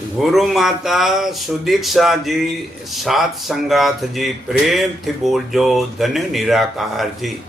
ગુરુ માતા સુદીક્ષાજી, સાત સંગાથજી, પ્રેમથી બોલજો, ધન્ય નિરાકારજી.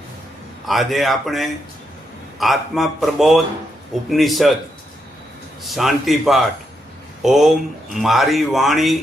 આજે આપણે આત્મા પ્રબોધ ઉપનિષદ શાંતિપાઠ ઓમ મારી વાણી,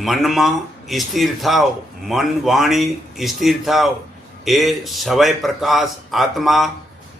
મનમાં સ્થિર થાવ મન વાણી સ્થિર થાવ એ સવય પ્રકાશ આત્મા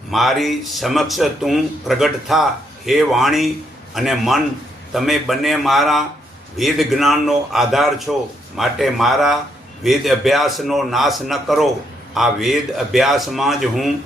મારી સમક્ષ તું પ્રગટ થા, હે વાણી અને મન તમે બંને મારા વેદ જ્ઞાનનો આધાર છો માટે મારા વેદ અભ્યાસનો નાશ ન કરો. આ વેદ અભ્યાસમાં જ હું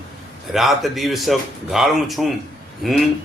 રાત દિવસ ગાળું છું. હું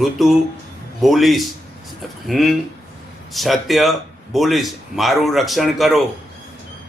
ઋતુ બોલીશ. હું સત્ય બોલીશ. મારું રક્ષણ કરો.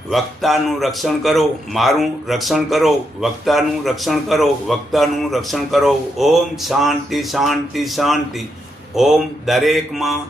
વક્તાનું રક્ષણ કરો. મારું રક્ષણ કરો. વક્તાનું રક્ષણ કરો. વક્તાનું રક્ષણ કરો. ઓમ શાંતિ શાંતિ શાંતિ. ઓમ દરેકમાં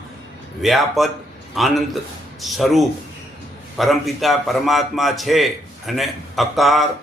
વ્યાપત આનંદ સ્વરૂપ. પરમપિતા પરમાત્મા છે અને અકાર,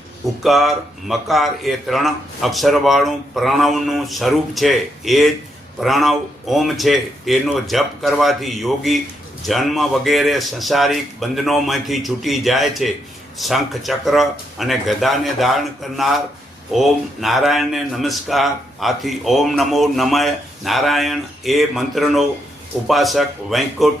ઉકાર, મકાર એ ત્રણ અક્ષરવાળું પ્રણવનું સ્વરૂપ છે. એ જ પ્રણવ ઓમ છે. તેનો જપ કરવાથી યોગી જન્મ વગેરે સંસારિક બંધનોમાંથી છૂટી જાય છે. શંખ ચક્ર અને ગદાને ધારણ કરનાર ઓમ નારાયણને નમસ્કાર. આથી ઓમ નમો નમય નારાયણ એ મંત્રનો ઉપાસક વૈકુંઠ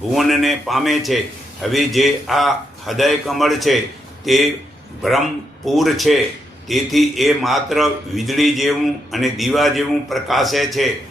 ભુવનને પામે છે. હવે જે આ હૃદય કમળ છે તે બ્રહ્મપુર છે. તેથી એ માત્ર વીજળી જેવું અને દીવા જેવું પ્રકાશે છે.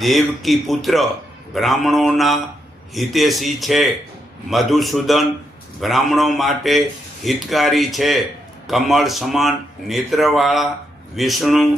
દેવકી પુત્ર બ્રાહ્મણોના હિતેશી છે. મધુસૂદન બ્રાહ્મણો માટે હિતકારી છે. કમળ સમાન નેત્રવાળા વિષ્ણુ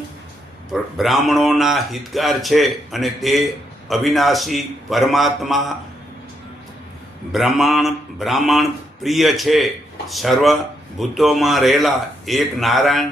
બ્રાહ્મણોના હિતકાર છે અને તે અવિનાશી પરમાત્મા બ્રહ્માણ બ્રાહ્મણ પ્રિય છે. સર્વ ભૂતોમાં રહેલા એક નારાયણ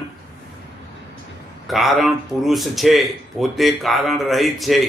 કારણ પુરુષ છે, પોતે કારણ રહિત છે,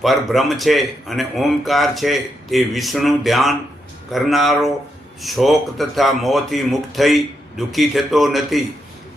પરબ્રહ્મ છે અને ઓમકાર છે. તે વિષ્ણુ ધ્યાન કરનારો શોક તથા મોહથી મુક્ત થઈ દુઃખી થતો નથી.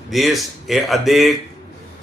દેશ એ અદેક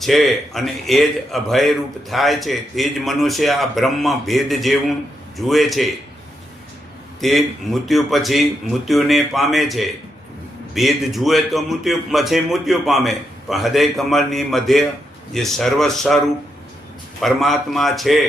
છે અને એ જ અભયરૂપ થાય છે. તે જ મનુષ્ય આ બ્રહ્મ ભેદ જેવું જુએ છે. તે મૃત્યુ પછી મૃત્યુને પામે છે. ભેદ જુએ તો મૃત્યુ પછી મૃત્યુ પામે. પણ હૃદય કમળની મધ્ય જે સર્વ સ્વરૂપ પરમાત્મા છે,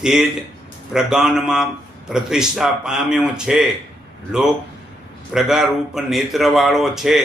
તે જ પ્રગાનમાં પ્રતિષ્ઠા પામ્યું છે. લોક પ્રગારૂપ નેત્રવાળો છે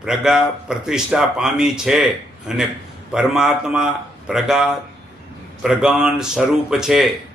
પ્રગા પ્રતિષ્ઠા પામી છે અને પરમાત્મા પ્રગા પ્રગાન સ્વરૂપ છે.